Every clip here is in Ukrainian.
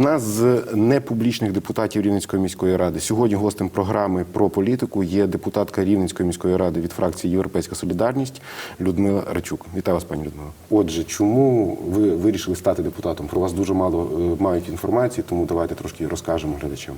Одна з непублічних депутатів Рівненської міської ради. Сьогодні гостем програми про політику є депутатка Рівненської міської ради від фракції Європейська Солідарність Людмила Рачук. Вітаю вас, пані Людмила. Отже, чому ви вирішили стати депутатом? Про вас дуже мало е, мають інформації, тому давайте трошки розкажемо глядачам.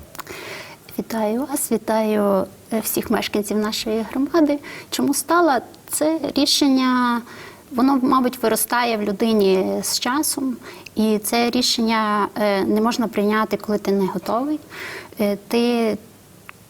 Вітаю вас, вітаю е, всіх мешканців нашої громади. Чому стала це рішення? Воно, мабуть, виростає в людині з часом, і це рішення е, не можна прийняти, коли ти не готовий. Е, Ти,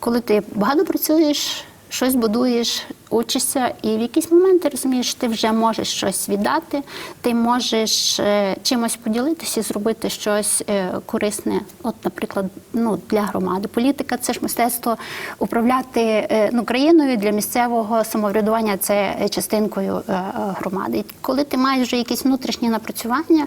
коли ти багато працюєш, щось будуєш, учишся, і в якийсь момент ти розумієш, ти вже можеш щось віддати, ти можеш е, чимось поділитися зробити щось е, корисне. От, наприклад, ну, для громади. Політика це ж мистецтво управляти е, ну, країною для місцевого самоврядування це частинкою громади. І коли ти маєш вже якісь внутрішні напрацювання,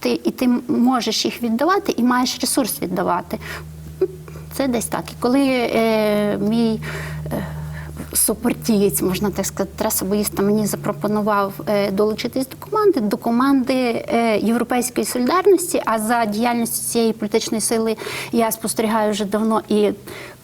ти, і ти можеш їх віддавати, і маєш ресурс віддавати. Це десь так. І коли е, мій е, супортієць, можна так сказати, трасобоїста мені запропонував е, долучитись до команди, до команди е, Європейської солідарності, а за діяльністю цієї політичної сили я спостерігаю вже давно, і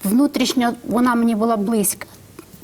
внутрішньо вона мені була близька.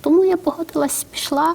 Тому я погодилась, пішла.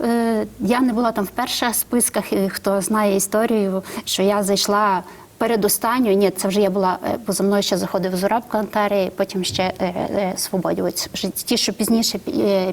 Е, Я не була там в перших списках, хто знає історію, що я зайшла передостанньою. Ні, це вже я була, е, бо за мною ще заходив Зураб Кантарі, потім ще е, е, Свободівець. Ті, що пізніше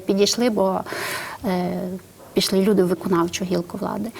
підійшли, бо пішли люди в виконавчу гілку влади.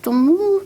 Тому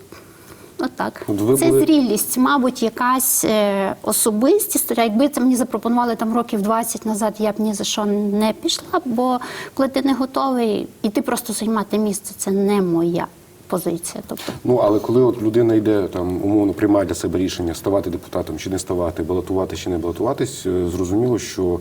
отак. От це були- зрілість, мабуть, якась е, особистість. Якби це мені запропонували там років 20 назад, я б ні за що не пішла. Бо коли ти не готовий, і ти просто займати місце, це не моя позиція. Тобто, Ну але коли от людина йде там умовно приймає для себе рішення ставати депутатом чи не ставати, балотувати чи не балотуватись, е, зрозуміло, що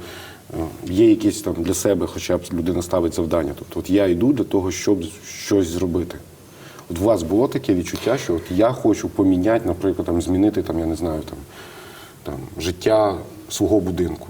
е, є якісь там для себе, хоча б людина ставить завдання. Тобто, от я йду для того, щоб щось зробити. От у вас було таке відчуття, що от я хочу поміняти, наприклад, там змінити там, я не знаю, там, там життя свого будинку.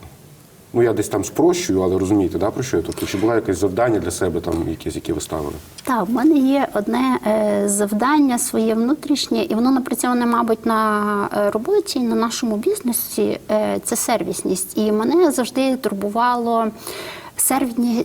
Ну я десь там спрощую, але розумієте, да, про що я? Тобто, чи було якесь завдання для себе, там якесь, яке ви ставили? Так, в мене є одне е, завдання своє внутрішнє, і воно напрацьоване, мабуть, на е, роботі, на нашому бізнесі. Е, це сервісність. І мене завжди турбувало.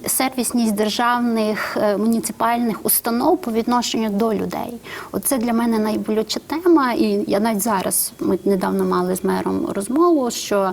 Сервісність державних е, муніципальних установ по відношенню до людей. Оце для мене найболюча тема. І я навіть зараз ми недавно мали з мером розмову, що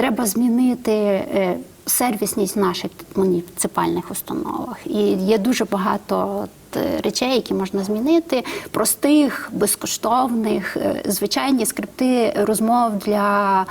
треба змінити е, сервісність в наших муніципальних установах. І є дуже багато е, речей, які можна змінити, простих, безкоштовних, е, звичайні скрипти розмов для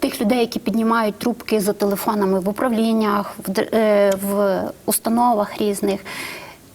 тих людей, які піднімають трубки за телефонами в управліннях, в, в установах різних.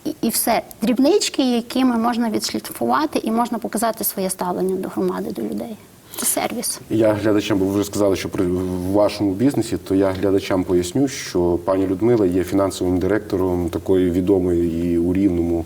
І- І все дрібнички, якими можна відшліфувати і можна показати своє ставлення до громади, до людей. Сервіс. Я глядачам, бо ви вже сказали, що при вашому бізнесі, то я глядачам поясню, що пані Людмила є фінансовим директором такої відомої і у рівному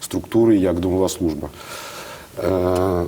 структури, як домова служба. Е,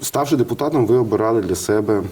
ставши депутатом, ви обирали для себе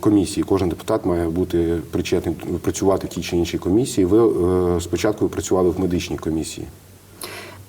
комісії. Кожен депутат має бути причетний працювати в тій чи іншій комісії. Ви е, спочатку працювали в медичній комісії.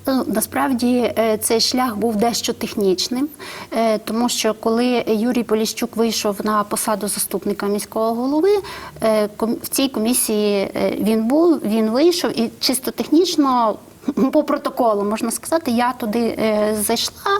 Ну, Насправді е, цей шлях був дещо технічним, е, тому що коли Юрій Поліщук вийшов на посаду заступника міського голови, е, в цій комісії він був, він вийшов, і чисто технічно, по протоколу можна сказати, я туди зайшла.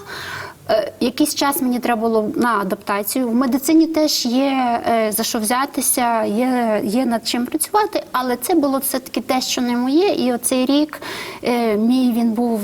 Е, Якийсь час мені треба було на адаптацію. В медицині теж є е, за що взятися, є, є над чим працювати, але це було все-таки те, що не моє. І оцей рік е, мій він був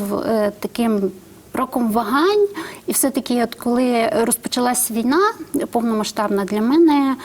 таким роком вагань. І все-таки, от коли розпочалась війна повномасштабна для мене.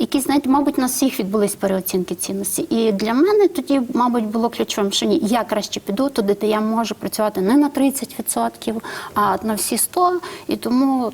Якісь, знаєте, мабуть, на всіх відбулись переоцінки цінності. І для мене тоді, мабуть, було ключовим, що ні, я краще піду туди, де я можу працювати не на 30%, а на всі 100%. І тому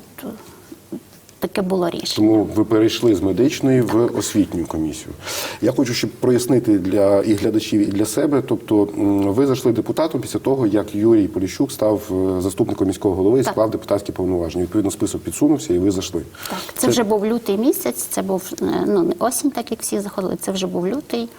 таке було рішення. Тому ви перейшли з медичної в освітню комісію. Я хочу, щоб прояснити для і глядачів, і для себе. Тобто, ви зайшли депутатом після того, як Юрій Поліщук став е, заступником міського голови і Так. склав депутатські повноваження. Відповідно, список підсунувся, і ви зайшли. Так, це, вже був лютий місяць, це був е, ну, не осінь, так як всі заходили, це вже був лютий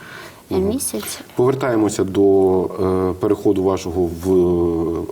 е, місяць. Повертаємося до переходу вашого в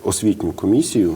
освітню комісію.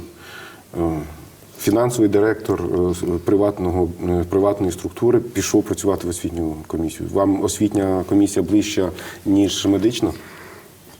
Е, Фінансовий директор е, приватного е, приватної структури пішов працювати в освітню комісію. Вам освітня комісія ближча ніж медична?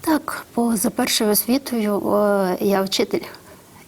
Так, бо за першою освітою е, я вчитель.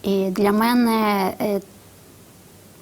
І для мене е,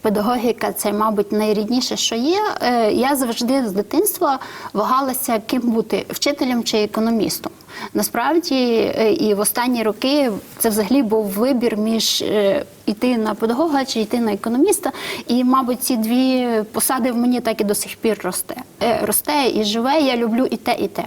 педагогіка це, мабуть, найрідніше, що є. Е, Я завжди з дитинства вагалася, ким бути вчителем чи економістом. Насправді, е, і в останні роки це взагалі був вибір між е, йти на педагога чи йти на економіста. І, мабуть, ці дві посади в мені так і до сих пір росте. Е, Росте і живе. Я люблю і те, і те.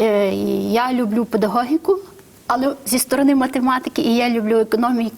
Е, Я люблю педагогіку, але зі сторони математики, і я люблю економіку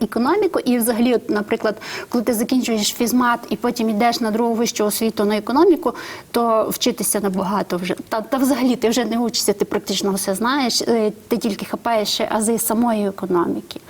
економіку, і взагалі, от, наприклад, коли ти закінчуєш фізмат і потім йдеш на другу вищу освіту на економіку, то вчитися набагато вже. Та, та взагалі ти вже не учишся, ти практично все знаєш, е, ти тільки хапаєш ази самої економіки.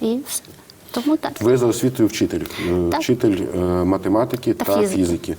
І все. Тому так. Ви за освітою вчитель, е, Так. вчитель е, математики та, Та фізики. фізики.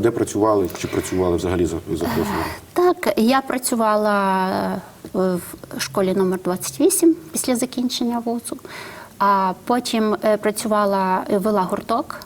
Де працювали чи працювали взагалі за, за профілем? Так, я працювала в школі номер 28 після закінчення вузу, а потім е, працювала, е, вела гурток.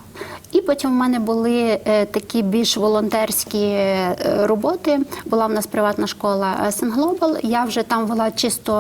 І потім в мене були е, такі більш волонтерські роботи. Була в нас приватна школа Сенглобал. Я вже там вела чисто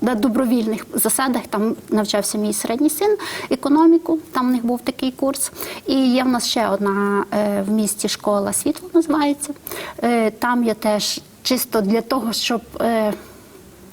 на добровільних засадах там навчався мій середній син економіку. Там в них був такий курс. І є в нас ще одна в місті школа світло називається. Там я теж чисто для того, щоб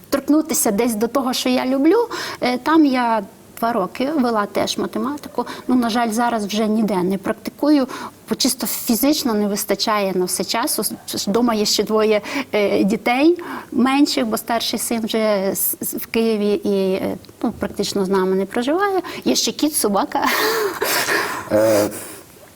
торкнутися десь до того, що я люблю. Е, там я. Два роки вела теж математику. Ну, на жаль, зараз вже ніде не практикую, бо чисто фізично не вистачає на все часу. Дома є ще двоє е, дітей менших, бо старший син вже в Києві і е, ну, практично з нами не проживає. Є ще кіт, собака.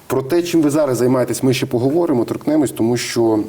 Про те, чим ви зараз займаєтесь, ми ще поговоримо, торкнемось, тому що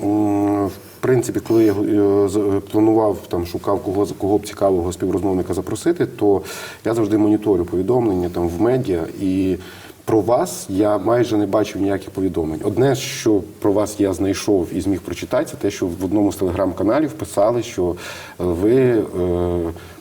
принципі, коли я е, е, планував там, шукав кого кого б цікавого співрозмовника запросити, то я завжди моніторю повідомлення там в медіа і. Про вас я майже не бачив ніяких повідомлень. Одне, що про вас я знайшов і зміг прочитати, це те, що в одному з телеграм-каналів писали, що е, ви е,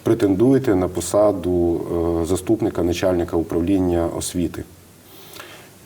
претендуєте на посаду заступника начальника управління освіти.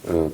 Е,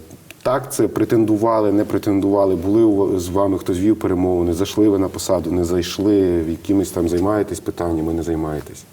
Так, це претендували, не претендували, були з вами, хтось вів перемовини, зайшли ви на посаду, не зайшли, якимись там займаєтесь питаннями, не займаєтесь.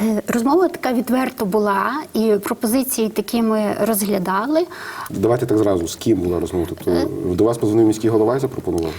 Е, Розмова така відверто була, і пропозиції такі ми розглядали. Давайте так зразу, з ким була розмова? Тобто до вас позвонив міський голова і запропонував?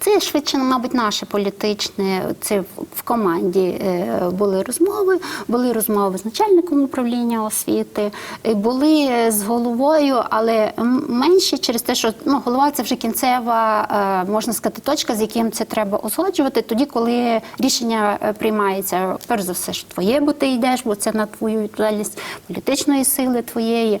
Це швидше, мабуть, наше політичне. Це в- команді е, були розмови, були розмови з начальником управління освіти, е, були з головою, але м- менші через те, що ну, голова це вже кінцева, е, можна сказати, точка, з яким це треба узгоджувати. Тоді, коли рішення е, приймається, перш за все ж твоє, бо ти йдеш, бо це на твою відповідальність політичної сили твоєї,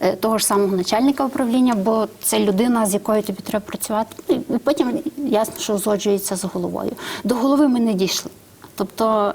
е, того ж самого начальника управління, бо це людина, з якою тобі треба працювати. Ну, І потім ясно, що узгоджується з головою. До голови ми не дійшли. Тобто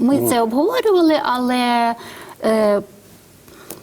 ми це обговорювали, але е,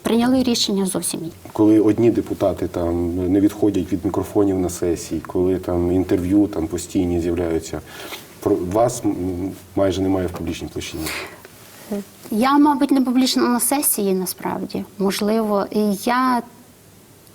прийняли рішення зовсім інше. Коли одні депутати там не відходять від мікрофонів на сесії, коли там інтерв'ю там постійні з'являються, вас майже немає в публічній площині. Я, мабуть, не публічно на сесії насправді, можливо. І я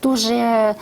дуже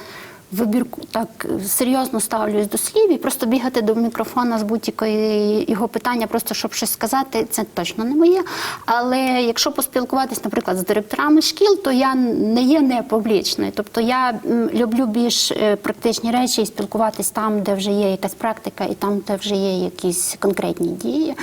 вибірку так серйозно ставлюсь до слів і просто бігати до мікрофона з будь-якої його питання, просто щоб щось сказати, це точно не моє. Але якщо поспілкуватись, наприклад, з директорами шкіл, то я не є не публічною. Тобто я люблю більш е, практичні речі і спілкуватись там, де вже є якась практика, і там, де вже є якісь конкретні дії.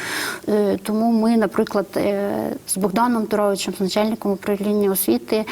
Е, Тому ми, наприклад, е, з Богданом Туровичем, з начальником управління освіти.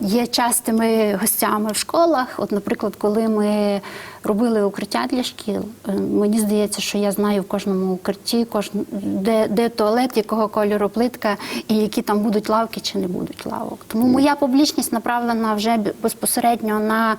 Є частими гостями в школах. От, наприклад, коли ми робили укриття для шкіл, е, мені здається, що я знаю в кожному укритті, кожн... де, де туалет, якого кольору плитка, і які там будуть лавки чи не будуть лавок. Тому моя публічність направлена вже безпосередньо на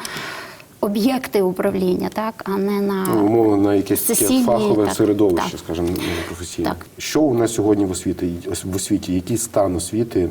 об'єкти управління, так, а не на Ну, умовно на якесь таке фахове так, середовище, так. скажімо, не професійне. Так. Що у нас сьогодні в освіті в освіті? Який стан освіти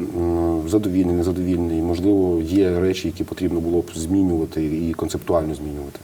задовільний, незадовільний? Можливо, є речі, які потрібно було б змінювати і концептуально змінювати.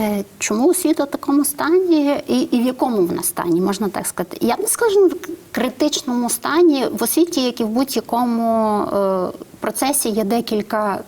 Е, Чому освіта в такому стані і, і в якому вона стані, можна так сказати? Я б не скажу в критичному стані в освіті, як і в будь-якому е, процесі є декілька.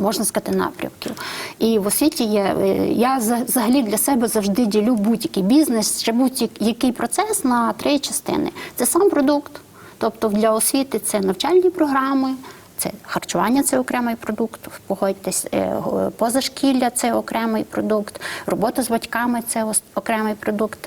Можна сказати, напрямків. І в освіті є. е, Я за- взагалі для себе завжди ділю будь-який бізнес чи будь-який процес на три частини. Це сам продукт, тобто для освіти це навчальні програми, це харчування це окремий продукт. Погодьтесь, е, позашкілля це окремий продукт, робота з батьками це окремий продукт,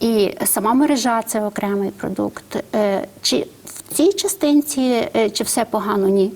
і сама мережа це окремий продукт. Е, Чи в цій частинці чи все погано? Ні.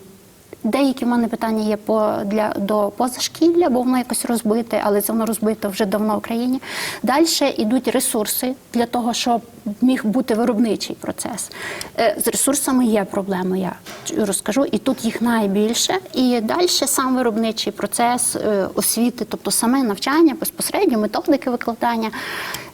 Деякі в мене питання є по для до позашкілля, бо воно якось розбите, але це воно розбито вже давно в країні. Далі йдуть ресурси для того, щоб міг бути виробничий процес. Е, З ресурсами є проблеми, я розкажу, і тут їх найбільше. І далі сам виробничий процес е, освіти, тобто саме навчання, безпосередньо методики викладання.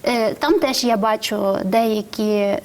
Е, Там теж я бачу деякі.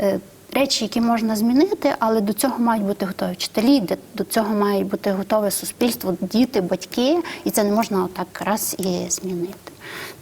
Речі, які можна змінити, але до цього мають бути готові вчителі, до цього має бути готове суспільство, діти, батьки, і це не можна отак раз і змінити.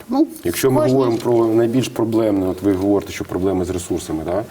Тому Якщо ми говоримо про найбільш проблемне, от ви говорите, що проблеми з ресурсами, да?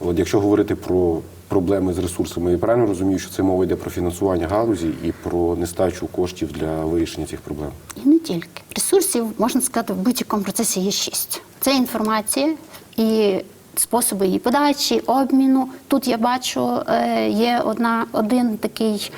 от якщо говорити про проблеми з ресурсами, я правильно розумію, що це мова йде про фінансування галузі і про нестачу коштів для вирішення цих проблем. І не тільки. Ресурсів, можна сказати, в будь-якому процесі є шість. Це інформація і способи її подачі, обміну. Тут я бачу, е, є одна, один такий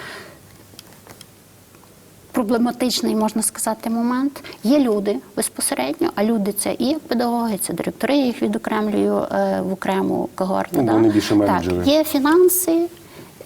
проблематичний, можна сказати, момент. Є люди безпосередньо, а люди це і педагоги, це директори, я їх відокремлюю е, в окрему когорту. Ну, да. більше менеджери. Так, є фінанси.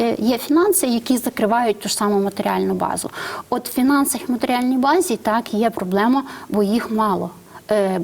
е, Є фінанси, які закривають ту ж саму матеріальну базу. От в фінансах і матеріальній базі так є проблема, бо їх мало.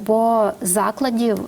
Бо закладів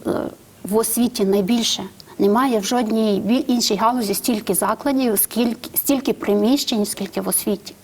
в освіті найбільше. Немає в жодній іншій галузі стільки закладів, скільки стільки приміщень, скільки в освіті.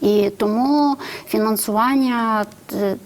І тому фінансування е,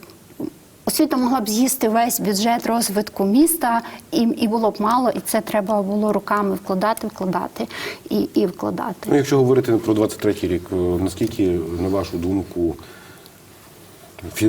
освіта могла б з'їсти весь бюджет розвитку міста, і, і було б мало, і це треба було руками вкладати, вкладати і, і вкладати. Ну, якщо говорити про 23-й рік, е, наскільки, на вашу думку,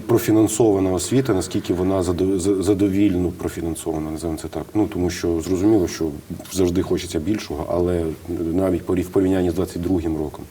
профінансована освіта, наскільки вона задо- задовільно профінансована, називаємо це так. Ну тому що зрозуміло, що завжди хочеться більшого, але навіть в порівнянні з 22-м роком.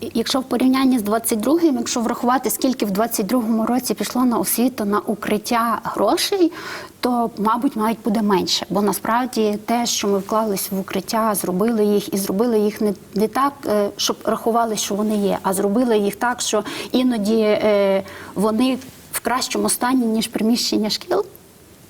Якщо в порівнянні з 22-м, якщо врахувати, скільки в 22-му році пішло на освіту, на укриття грошей, то, мабуть, навіть буде менше. Бо насправді те, що ми вклались в укриття, зробили їх і зробили їх не, не так, е, щоб рахували, що вони є, а зробили їх так, що іноді е, вони в кращому стані, ніж приміщення шкіл.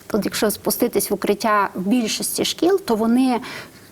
Тут, якщо спуститись в укриття більшості шкіл, то вони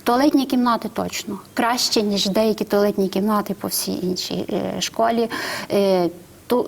туалетні кімнати точно краще, ніж деякі туалетні кімнати по всій іншій е, школі. Е,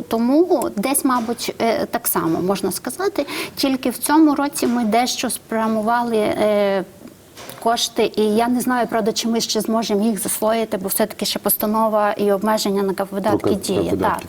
Тому десь, мабуть, е, так само можна сказати. Тільки в цьому році ми дещо спрямували кошти, і я не знаю, правда, чи ми ще зможемо їх засвоїти, бо все-таки ще постанова і обмеження на видатки діє. Так.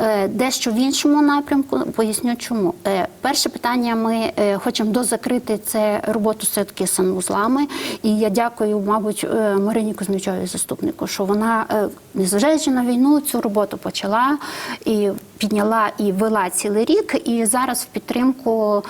Е, Дещо в іншому напрямку поясню, чому Е, перше питання. Ми е, хочемо дозакрити це роботу все-таки санвузлами. І я дякую, мабуть, Марині Кузьмічовій заступнику, що вона, незважаючи на війну, цю роботу почала і підняла і вела цілий рік. І зараз в підтримку.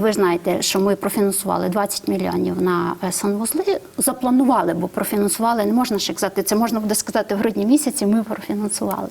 Ви знаєте, що ми профінансували 20 мільйонів на е, санвузли. Запланували, бо профінансували. Не можна ще казати, це можна буде сказати в грудні місяці. Ми профінансували.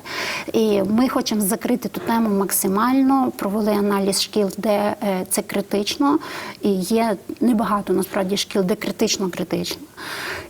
І ми хочемо закрити ту тему максимально. Провели аналіз шкіл, де е, це критично, і є небагато насправді шкіл, де критично критично.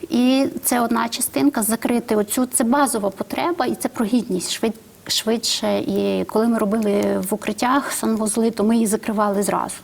І це одна частинка закрити оцю це базова потреба, і це про гідність швид. Швидше, і коли ми робили в укриттях санвузли, то ми її закривали зразу.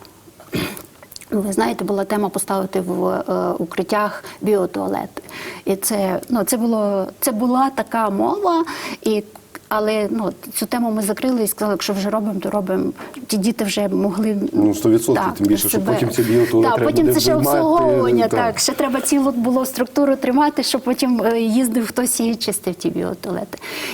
Ну, Ви знаєте, була тема поставити в е, укриттях біотуалети. І це, ну, це, було, це була така мова. І, але ну, цю тему ми закрили і сказали, якщо вже робимо, то робимо. Ті діти вже могли Ну, 100%, тим більше, що потім ці біотуалет так, треба потім буде це ще виймати, обслуговування. так. Так. ще треба цілу було структуру тримати, щоб потім е, їздив хтось і чистив ті біотуалети.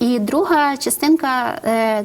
І друга частинка е,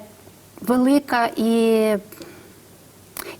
велика і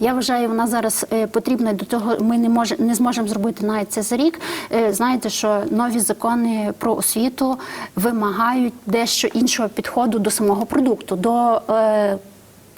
я вважаю, вона зараз е, потрібна до того. Ми не може не зможемо зробити навіть це за рік. Е, знаєте, що нові закони про освіту вимагають дещо іншого підходу до самого продукту, до е,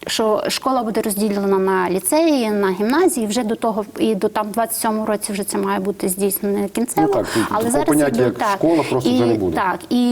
що школа буде розділена на ліцеї, на гімназії. Вже до того і до там 27-му році вже це має бути здійснено кінцево. Ну так, але зараз поняття, як школа, просто і, вже не буде. Так, і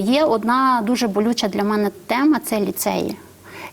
є одна дуже болюча для мене тема це ліцеї.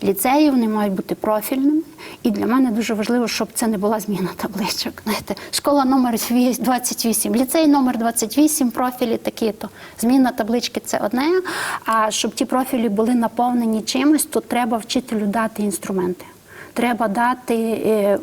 Ліцеї вони мають бути профільними, і для мене дуже важливо, щоб це не була зміна табличок. Знаєте, школа номер 28, ліцей номер 28, профілі такі-то. Зміна таблички це одне. А щоб ті профілі були наповнені чимось, то треба вчителю дати інструменти. Треба дати.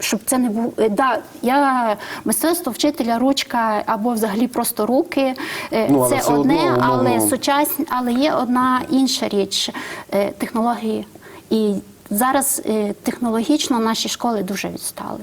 Щоб це не був е, да, я мистецтво вчителя, ручка або взагалі просто руки. е, Ну, це все одне, одно, але ну, сучасні, але є одна інша річ е, технології. І зараз технологічно наші школи дуже відстали.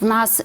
В нас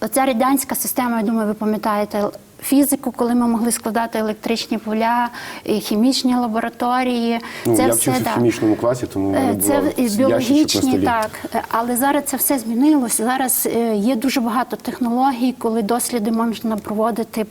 оця радянська система, я думаю, ви пам'ятаєте. Фізику, коли ми могли складати електричні поля, і хімічні лабораторії, Ну, це я все вчився да. в хімічному класі, тому Е, Це і біологічні, так. Але зараз це все змінилося. Зараз е, є дуже багато технологій, коли досліди можна проводити.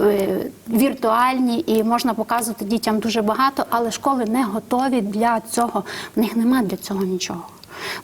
е, Віртуальні і можна показувати дітям дуже багато, але школи не готові для цього. В них немає для цього нічого.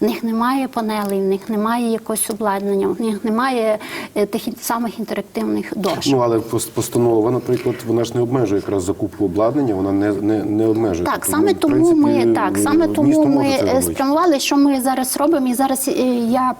В них немає панелей, в них немає якогось обладнання, в них немає е, тих самих інтерактивних дошок. Ну, але постанова, наприклад, вона ж не обмежує якраз закупку обладнання, вона не, не, не обмежує. Так, тому, саме тому принципі, ми так, саме тому ми е, спрямували, що ми зараз робимо. І зараз е, я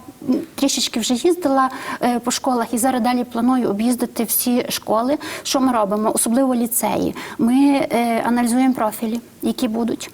трішечки вже їздила е, по школах, і зараз далі планую об'їздити всі школи. Що ми робимо, особливо ліцеї. Ми е, аналізуємо профілі, які будуть.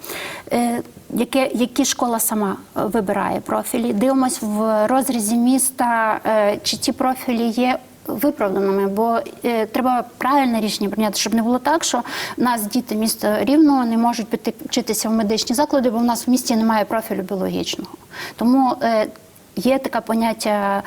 Е, Яке, які школа сама вибирає профілі? Дивимось в розрізі міста, чи ті профілі є виправданими, бо е, треба правильне рішення прийняти, щоб не було так, що в нас діти міста рівного не можуть піти вчитися в медичні заклади, бо в нас в місті немає профілю біологічного. Тому е, є таке поняття.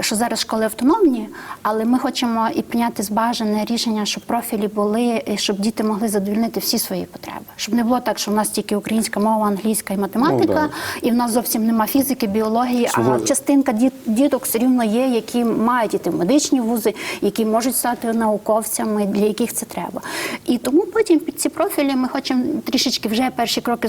Що зараз школи автономні, але ми хочемо і прийняти збажане рішення, щоб профілі були, і щоб діти могли задовольнити всі свої потреби. Щоб не було так, що в нас тільки українська мова, англійська і математика, Ну, да. і в нас зовсім нема фізики, біології, Свого- а частинка діт, діток все рівно є, які мають іти в медичні вузи, які можуть стати науковцями, для яких це треба. І тому потім під ці профілі ми хочемо трішечки вже перші кроки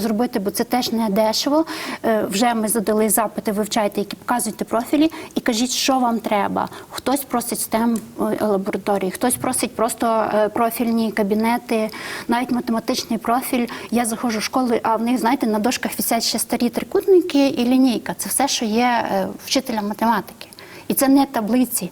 зробити, бо це теж не дешево. Е, Вже ми задали запити, вивчайте, які показуєте профілі, і кажіть, що вам треба. Хтось просить STEM е, лабораторії, хтось просить просто е, профільні кабінети, навіть математичний профіль. Я заходжу в школу, а в них, знаєте, на дошках висять ще старі трикутники і лінійка. Це все, що є е, вчителя математики. І це не таблиці.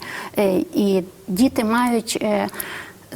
І діти мають.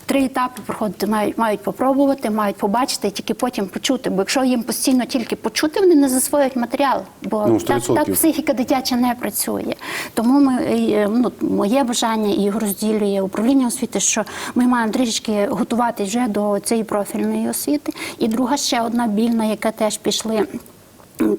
Три етапи проходити мають, мають попробувати, мають побачити і тільки потім почути. Бо якщо їм постійно тільки почути, вони не засвоюють матеріал. Бо Ну, так, так психіка дитяча не працює. Тому ми е, ну, моє бажання і його розділює управління освіти, що ми маємо трішечки готувати вже до цієї профільної освіти. І друга ще одна більна, яка теж пішли.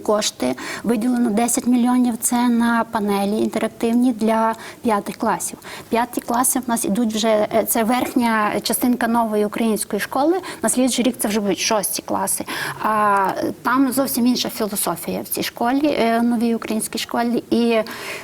Кошти виділено 10 мільйонів. Це на панелі інтерактивні для п'ятих класів. П'яті класи в нас ідуть вже е, це верхня частинка нової української школи. На слідчий рік це вже будуть шості класи. А там зовсім інша філософія в цій школі, е, новій українській школі. І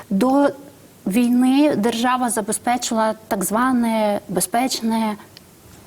до війни держава забезпечила так зване безпечне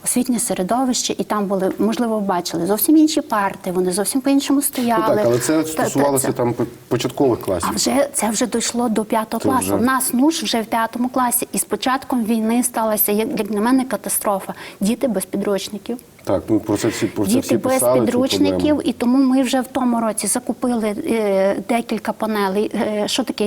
освітнє середовище, і там були, можливо, бачили зовсім інші парти, вони зовсім по-іншому стояли. Ну, так, але це Та- та- стосувалося там по- початкових класів. а вже це вже дійшло до п'ятого класу. вже- У нас нуж вже в п'ятому класі, і з початком війни сталася як як для мене катастрофа. Діти без підручників. Так, ну про це всі про це Діти всі без писали. цю підручників, проблему. і тому ми вже в тому році закупили е, декілька панелей. Е, що таке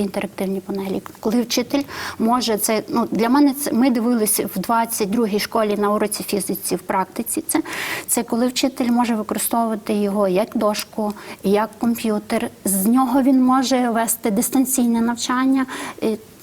інтерактивні панелі? Коли вчитель може це ну для мене це ми дивилися в 22-й школі на уроці фізиці в практиці. Це це коли вчитель може використовувати його як дошку, як комп'ютер. З нього він може вести дистанційне навчання.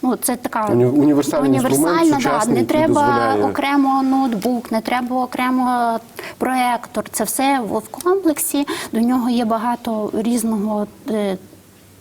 Ну, це така Уні- універсальний універсальна, да, не треба дозволяє- окремо ноутбук, не треба окремо проектор. Це все в в комплексі. До нього є багато різного. е,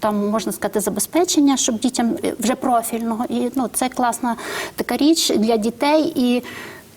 Там можна сказати забезпечення, щоб дітям е, вже профільного, і ну це класна така річ для дітей. І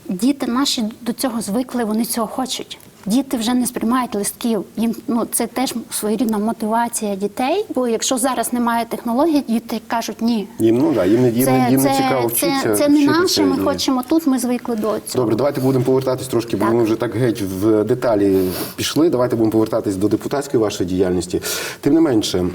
діти наші до цього звикли, вони цього хочуть. Діти вже не сприймають листків. Їм ну це теж своєрідна мотивація дітей. Бо якщо зараз немає технологій, діти кажуть ні. Їм ну да, їм не їм, їм не цікаво це, вчитися. це не наше. Ми хочемо тут. Ми звикли до цього. Добре, давайте будемо повертатись трошки, бо Так. ми вже так геть в деталі пішли. Давайте будемо повертатись до депутатської вашої діяльності. Тим не менше,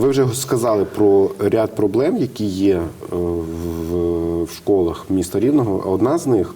ви вже сказали про ряд проблем, які є е, в, в школах міста Рівного. А одна з них.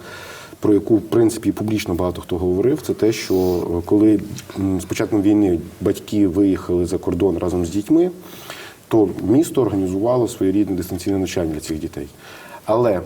Про яку в принципі публічно багато хто говорив, це те, що е, коли з початком війни батьки виїхали за кордон разом з дітьми, то місто організувало своєрідне дистанційне навчання для цих дітей. Але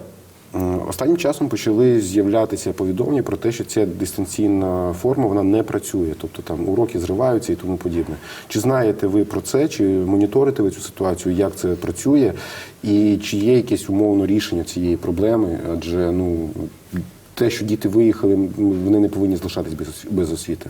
останнім часом почали з'являтися повідомлення про те, що ця дистанційна форма вона не працює, тобто там уроки зриваються і тому подібне. Чи знаєте ви про це, чи моніторите ви цю ситуацію, як це працює, і чи є якесь умовно рішення цієї проблеми? Адже ну те, що діти виїхали, вони не повинні залишатись без освіти.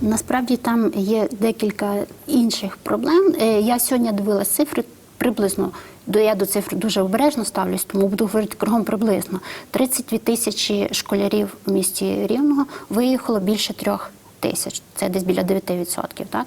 Насправді там є декілька інших проблем. Е, Я сьогодні дивилась цифри приблизно. До я до цифр дуже обережно ставлюсь, тому буду говорити кругом приблизно. 32 тисячі школярів в місті Рівного виїхало більше трьох тисяч. Це десь біля 9%. Так?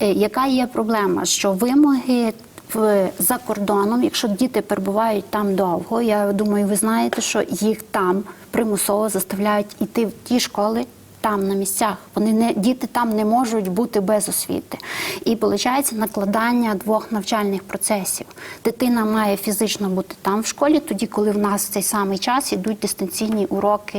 Е, Яка є проблема? Що вимоги в за кордоном, якщо діти перебувають там довго, я думаю, ви знаєте, що їх там примусово заставляють іти в ті школи. Там на місцях вони не діти там не можуть бути без освіти, і виходить накладання двох навчальних процесів. Дитина має фізично бути там в школі, тоді коли в нас в цей самий час ідуть дистанційні уроки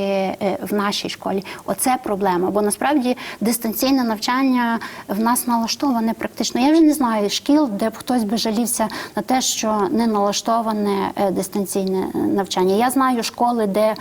е, в нашій школі. Оце проблема. Бо насправді дистанційне навчання в нас налаштоване практично. Я вже не знаю шкіл, де б хтось би жалівся на те, що не налаштоване е, дистанційне е, навчання. Я знаю школи, де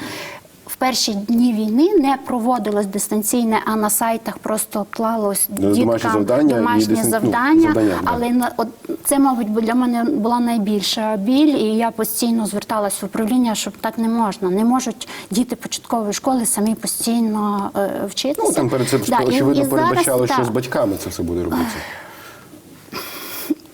перші дні війни не проводилось дистанційне, а на сайтах просто клалось Домашні діткам завдання домашні дистан- ну, завдання. завдання, але на от це, мабуть, для мене була найбільша біль, і я постійно зверталась в управління, щоб так не можна. Не можуть діти початкової школи самі постійно е, вчитися. Ну там перед цим Да, і- очевидно і зараз, передбачали, що так. з батьками це все буде робитися.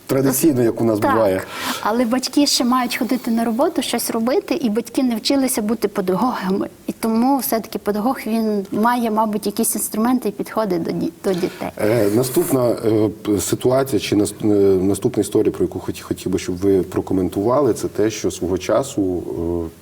Традиційно, як у нас Так, буває. але батьки ще мають ходити на роботу, щось робити, і батьки не вчилися бути педагогами. І тому все-таки педагог він має, мабуть, якісь інструменти і підходи до, до дітей. Е, наступна е, ситуація чи нас- е, наступна історія, про яку хоті- хотів би, щоб ви прокоментували, це те, що свого часу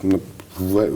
е, в,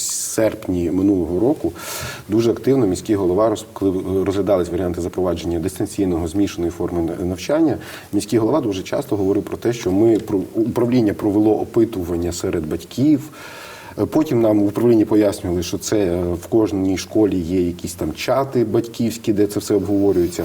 серпні минулого року дуже активно міський голова, коли розглядались варіанти запровадження дистанційного змішаної форми навчання, міський голова дуже часто говорив про те, що ми управління провело опитування серед батьків. Потім нам в управлінні пояснювали, що це е, в кожній школі є якісь там чати батьківські, де це все обговорюється.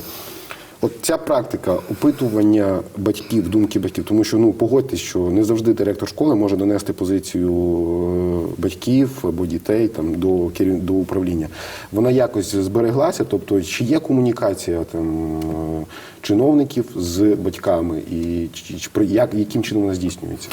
От ця практика опитування батьків, думки батьків, тому що ну погодьтесь, що не завжди директор школи може донести позицію е, батьків або дітей там до до управління. Вона якось збереглася. Тобто, чи є комунікація там е, чиновників з батьками, і чи, чи як яким чином вона здійснюється?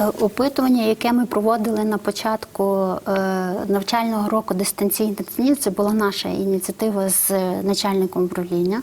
Е, Опитування, яке ми проводили на початку е, навчального року дистанційне дні, це була наша ініціатива з е, начальником управління,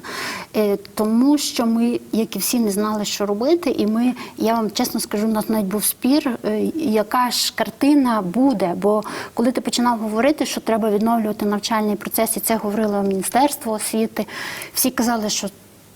тому що ми, як і всі, не знали, що робити. І ми, я вам чесно скажу, у нас навіть був спір, яка ж картина буде. Бо коли ти починав говорити, що треба відновлювати навчальний процес, і це говорило Міністерство освіти, всі казали, що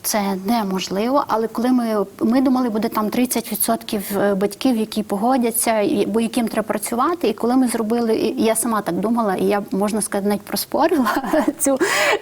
це неможливо, але коли ми, ми думали, буде там 30% батьків, які погодяться, бо яким треба працювати. І коли ми зробили, я сама так думала, і я можна сказати, навіть проспорила цю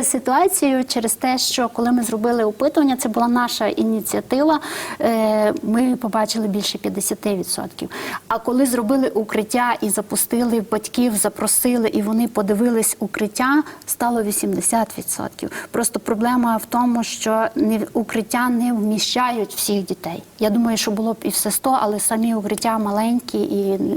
ситуацію через те, що коли ми зробили опитування, це була наша ініціатива. е, Ми побачили більше 50%. А коли зробили укриття і запустили батьків, запросили, і вони подивились укриття, стало 80%. Просто проблема в тому, що не укриття не вміщають всіх дітей. Я думаю, що було б і все 100, але самі укриття маленькі, і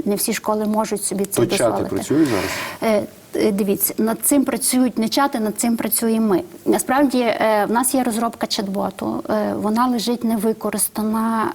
не всі школи можуть собі це То чати працюють зараз? Е, е, Дивіться, над цим працюють не чати, над цим працюємо ми. Насправді е, в нас є розробка чат-боту. Вона лежить невикористана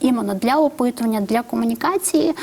іменно для опитування, для комунікації.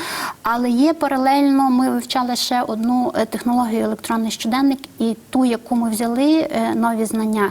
Але є паралельно, ми вивчали ще одну технологію електронний щоденник, і ту, яку ми взяли, нові знання.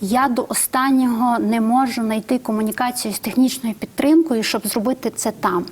Я до останнього не можу знайти комунікацію з технічною підтримкою, щоб зробити це там.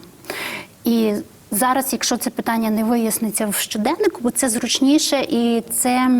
І зараз, якщо це питання не виясниться в щоденнику, бо це зручніше і це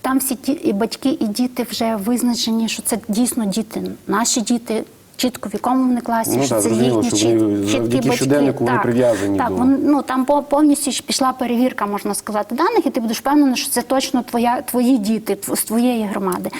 там всі ті і батьки, і діти вже визначені, що це дійсно діти, наші діти. Чітко в якому вони класі, Ну, що так, це їхні що вони чіт- завдяки чіткі батьки. щоденнику вони Так, прив'язані так, до- вон- ну там по- повністю ж пішла перевірка, можна сказати, даних, і ти будеш впевнений, що це точно твоя твої діти тв- з твоєї громади.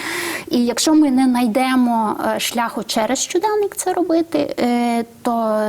І якщо ми не знайдемо е, шляху через щоденник це робити, е, то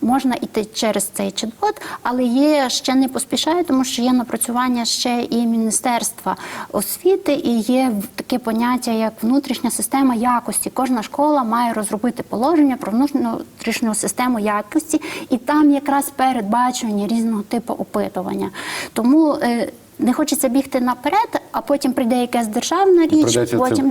Можна йти через цей чат-бот, але є ще не поспішаю, тому що є напрацювання ще і Міністерства освіти, і є таке поняття як внутрішня система якості. Кожна школа має розробити положення про внутрішню систему якості, і там якраз передбачені різного типу опитування. Тому е, не хочеться бігти наперед, а потім прийде якась державна річ, це потім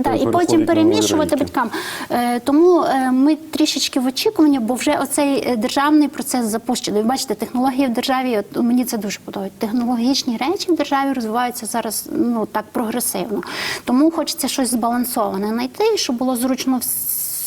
да, і потім перемішувати батькам. Е, тому е, ми трішечки в очікуванні, бо вже оцей е, державний процес запущений. Ви бачите, технології в державі, от, мені це дуже подобається. Технологічні речі в державі розвиваються зараз ну так прогресивно. Тому хочеться щось збалансоване знайти, щоб було зручно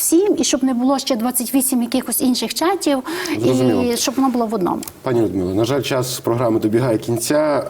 всім, і щоб не було ще 28 якихось інших чатів, Зрозуміло. і щоб воно було в одному. Пані Людмило, на жаль, час програми добігає кінця.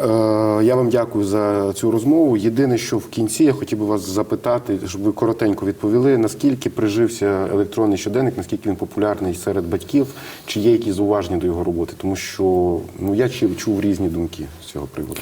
Е, Я вам дякую за цю розмову. Єдине, що в кінці я хотів би вас запитати, щоб ви коротенько відповіли, наскільки прижився електронний щоденник, наскільки він популярний серед батьків, чи є якісь зауваження до його роботи? Тому що ну я чув, чув різні думки з цього приводу.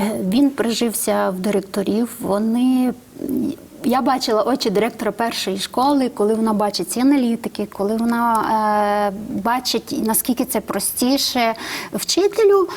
Е, Він прижився в директорів. Вони я бачила очі директора першої школи, коли вона бачить ці аналітики, коли вона е, бачить наскільки це простіше вчителю.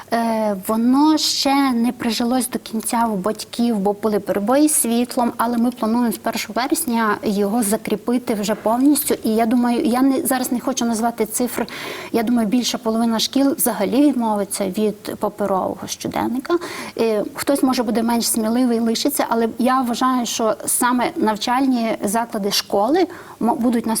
Е, воно ще не прижилось до кінця у батьків, бо були перебої з світлом. Але ми плануємо з 1 вересня його закріпити вже повністю. І я думаю, я не зараз не хочу назвати цифри. Я думаю, більша половина шкіл взагалі відмовиться від паперового щоденника. Е, Хтось може буде менш сміливий лишиться, але я вважаю, що саме навчальні заклади школи будуть нас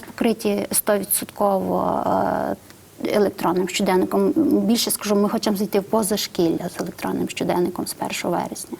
покриті 100% е, електронним щоденником. Більше скажу, ми хочемо зайти в позашкілля з електронним щоденником з 1 вересня.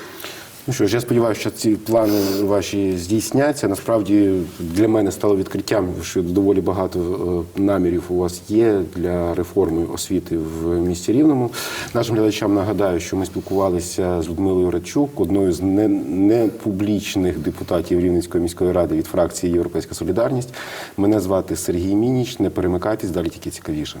Ну що ж, я сподіваюся, що ці плани ваші здійсняться. Насправді для мене стало відкриттям, що доволі багато е, намірів у вас є для реформи освіти в місті Рівному. Нашим глядачам нагадаю, що ми спілкувалися з Людмилою Радчук, одною з не- непублічних депутатів Рівненської міської ради від фракції Європейська Солідарність. Мене звати Сергій Мініч. Не перемикайтесь, далі тільки цікавіше.